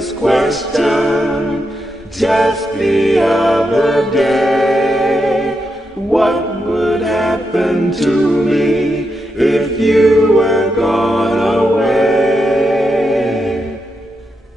this question just the other day. What would happen to me if you were gone away?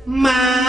My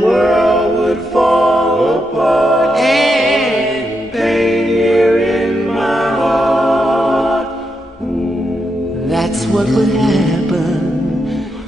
World would fall apart and pain here in my heart. That's what would happen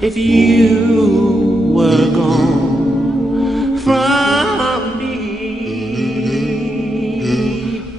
if you were gone from me.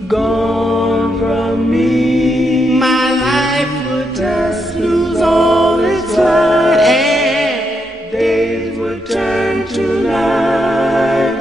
Gone from me. My life would just lose all its light and Days would turn to night.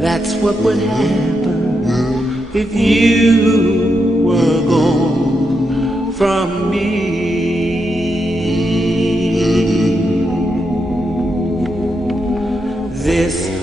that's what would happen if you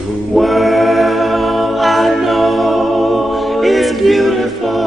World I know is beautiful.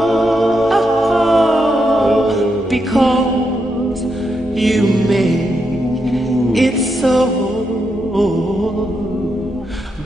because you make it so.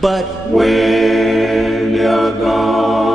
But When you're gone,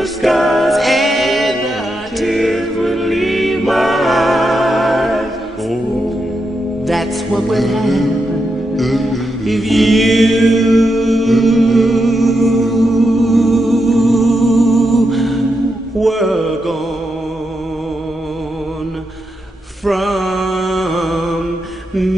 the skies and the tears would leave my eyes. That's what would happen if you were gone from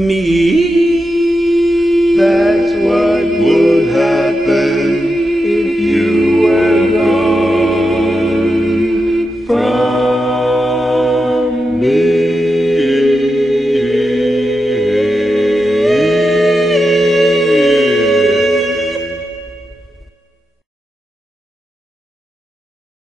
me. That's what.